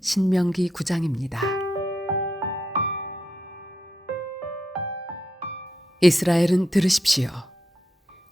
신명기 9장입니다. 이스라엘은 들으십시오.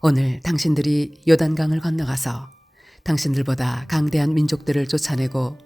오늘 당신들이 요단강을 건너가서 당신들보다 강대한 민족들을 쫓아내고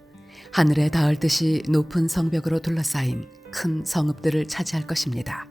하늘에 닿을 듯이 높은 성벽으로 둘러싸인 큰 성읍들을 차지할 것입니다.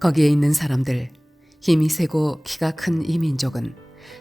거기에 있는 사람들, 힘이 세고 키가 큰 이 민족은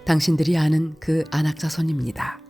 당신들이 아는 그 안악자손입니다.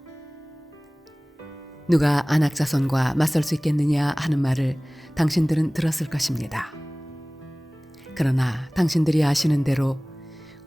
누가 안악자손과 맞설 수 있겠느냐 하는 말을 당신들은 들었을 것입니다. 그러나 당신들이 아시는 대로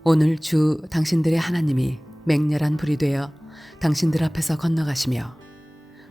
오늘 주 당신들의 하나님이 맹렬한 불이 되어 당신들 앞에서 건너가시며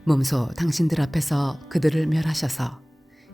몸소 당신들 앞에서 그들을 멸하셔서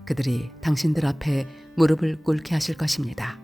그들이 당신들 앞에 무릎을 꿇게 하실 것입니다.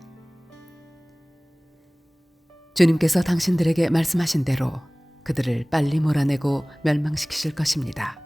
주님께서 당신들에게 말씀하신 대로 그들을 빨리 몰아내고 멸망시키실 것입니다.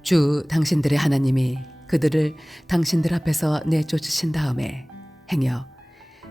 주 당신들의 하나님이 그들을 당신들 앞에서 내쫓으신 다음에 행여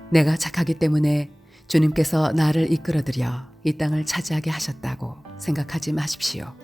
내가 착하기 때문에 주님께서 나를 이끌어들여 이 땅을 차지하게 하셨다고 생각하지 마십시오.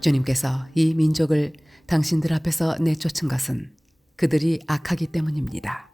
주님께서 이 민족을 당신들 앞에서 내쫓은 것은 그들이 악하기 때문입니다.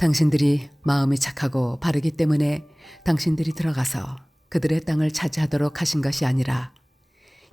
당신들이 마음이 착하고 바르기 때문에 당신들이 들어가서 그들의 땅을 차지하도록 하신 것이 아니라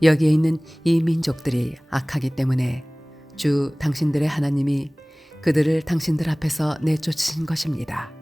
여기에 있는 이 민족들이 악하기 때문에 주 당신들의 하나님이 그들을 당신들 앞에서 내쫓으신 것입니다.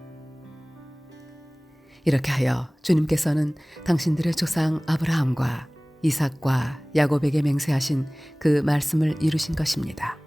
이렇게 하여 주님께서는 당신들의 조상 아브라함과 이삭과 야곱에게 맹세하신 그 말씀을 이루신 것입니다.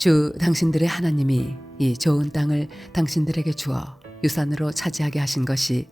주 당신들의 하나님이 이 좋은 땅을 당신들에게 주어 유산으로 차지하게 하신 것이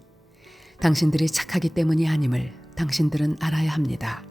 당신들이 착하기 때문이 아님을 당신들은 알아야 합니다.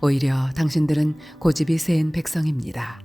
오히려 당신들은 고집이 세인 백성입니다.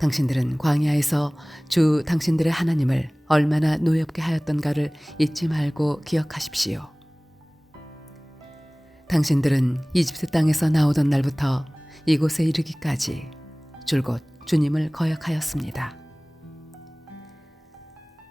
당신들은 광야에서 주 당신들의 하나님을 얼마나 노엽게 하였던가를 잊지 말고 기억하십시오. 당신들은 이집트 땅에서 나오던 날부터 이곳에 이르기까지 줄곧 주님을 거역하였습니다.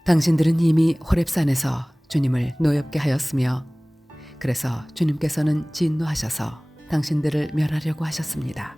당신들은 이미 호렙산에서 주님을 노엽게 하였으며 그래서 주님께서는 진노하셔서 당신들을 멸하려고 하셨습니다.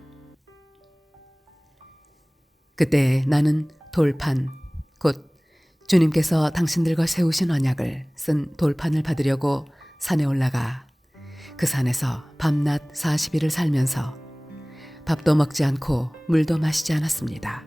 그때 나는 돌판 곧 주님께서 당신들과 세우신 언약을 쓴 돌판을 받으려고 산에 올라가 그 산에서 밤낮 40일을 살면서 밥도 먹지 않고 물도 마시지 않았습니다.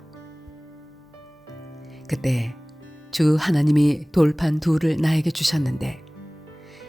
그때 주 하나님이 돌판 둘을 나에게 주셨는데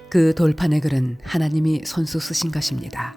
그 돌판의 글은 하나님이 손수 쓰신 것입니다.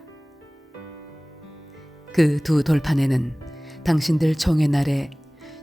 그 두 돌판에는 당신들 종의 날에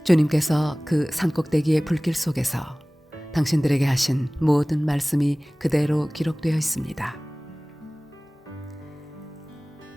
주님께서 그 산꼭대기의 불길 속에서 당신들에게 하신 모든 말씀이 그대로 기록되어 있습니다.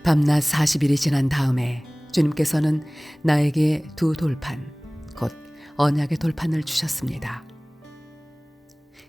밤낮 40일이 지난 다음에 주님께서는 나에게 두 돌판, 곧 언약의 돌판을 주셨습니다.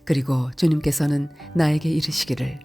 그리고 주님께서는 나에게 이르시기를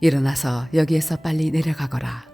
일어나서 여기에서 빨리 내려가거라.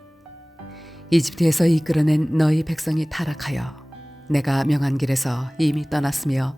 이집트에서 이끌어낸 너희 백성이 타락하여 내가 명한 길에서 이미 떠났으며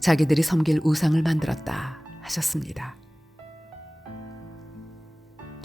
자기들이 섬길 우상을 만들었다 하셨습니다.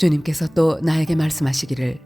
주님께서 또 나에게 말씀하시기를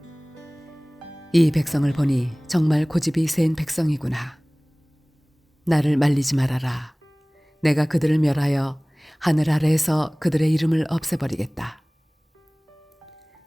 이 백성을 보니 정말 고집이 센 백성이구나. 나를 말리지 말아라. 내가 그들을 멸하여 하늘 아래에서 그들의 이름을 없애버리겠다.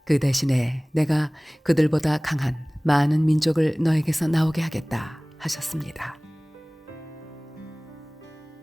그 대신에 내가 그들보다 강한 많은 민족을 너에게서 나오게 하겠다 하셨습니다.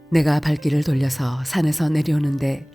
내가 발길을 돌려서 산에서 내려오는데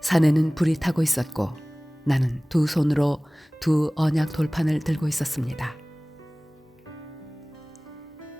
산에는 불이 타고 있었고 나는 두 손으로 두 언약 돌판을 들고 있었습니다.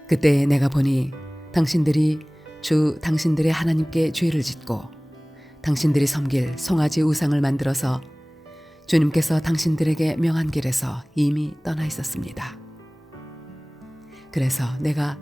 그때 내가 보니 당신들이 주 당신들의 하나님께 죄를 짓고 당신들이 섬길 송아지 우상을 만들어서 주님께서 당신들에게 명한 길에서 이미 떠나 있었습니다. 그래서 내가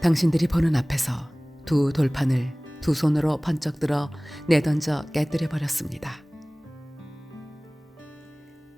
당신들이 보는 앞에서 두 돌판을 두 손으로 번쩍 들어 내던져 깨뜨려 버렸습니다.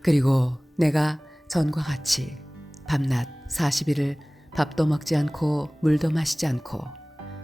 그리고 내가 전과 같이 밤낮 40일을 밥도 먹지 않고 물도 마시지 않고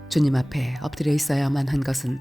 주님 앞에 엎드려 있어야만 한 것은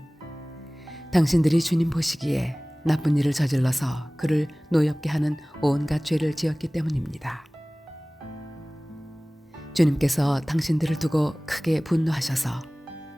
당신들이 주님 보시기에 나쁜 일을 저질러서 그를 노엽게 하는 온갖 죄를 지었기 때문입니다. 주님께서 당신들을 두고 크게 분노하셔서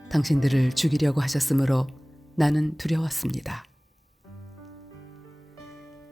당신들을 죽이려고 하셨으므로 나는 두려웠습니다.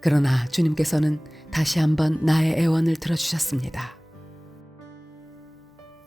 그러나 주님께서는 다시 한번 나의 애원을 들어주셨습니다.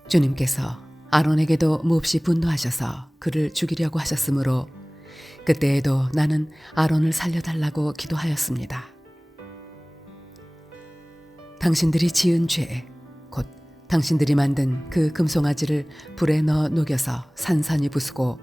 주님께서 아론에게도 몹시 분노하셔서 그를 죽이려고 하셨으므로 그때에도 나는 아론을 살려달라고 기도하였습니다. 당신들이 지은 죄, 곧 당신들이 만든 그 금송아지를 불에 넣어 녹여서 산산이 부수고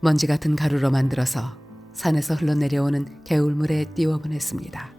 먼지 같은 가루로 만들어서 산에서 흘러내려오는 개울물에 띄워보냈습니다.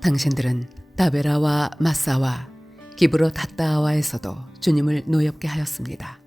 당신들은 다베라와 마사와 기브로 다따아와에서도 주님을 노엽게 하였습니다.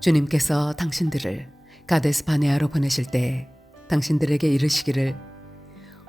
주님께서 당신들을 가데스 바네아로 보내실 때 당신들에게 이르시기를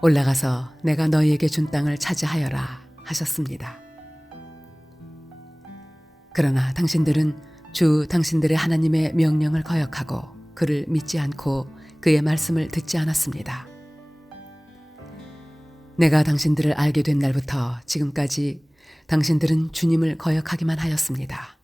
올라가서 내가 너희에게 준 땅을 차지하여라 하셨습니다. 그러나 당신들은 주 당신들의 하나님의 명령을 거역하고 그를 믿지 않고 그의 말씀을 듣지 않았습니다. 내가 당신들을 알게 된 날부터 지금까지 당신들은 주님을 거역하기만 하였습니다.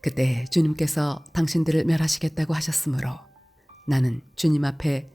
그때 주님께서 당신들을 멸하시겠다고 하셨으므로 나는 주님 앞에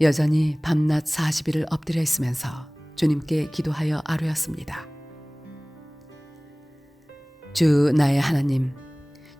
여전히 밤낮 40일을 엎드려 있으면서 주님께 기도하여 아뢰었습니다. 주 나의 하나님,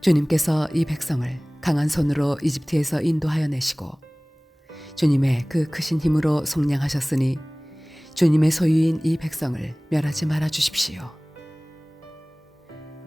주님께서 이 백성을 강한 손으로 이집트에서 인도하여 내시고 주님의 그 크신 힘으로 속량하셨으니 주님의 소유인 이 백성을 멸하지 말아 주십시오.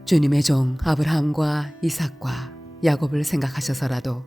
주님의 종 아브라함과 이삭과 야곱을 생각하셔서라도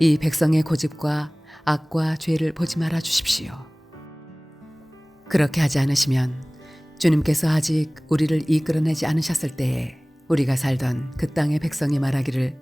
이 백성의 고집과 악과 죄를 보지 말아 주십시오. 그렇게 하지 않으시면 주님께서 아직 우리를 이끌어내지 않으셨을 때에 우리가 살던 그 땅의 백성이 말하기를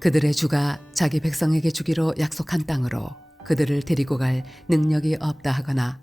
그들의 주가 자기 백성에게 주기로 약속한 땅으로 그들을 데리고 갈 능력이 없다 하거나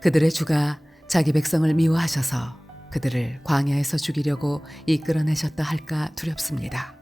그들의 주가 자기 백성을 미워하셔서 그들을 광야에서 죽이려고 이끌어내셨다 할까 두렵습니다.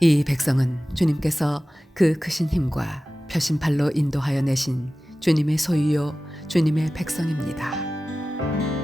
이 백성은 주님께서 그 크신 힘과 표심팔로 인도하여 내신 주님의 소유요 주님의 백성입니다.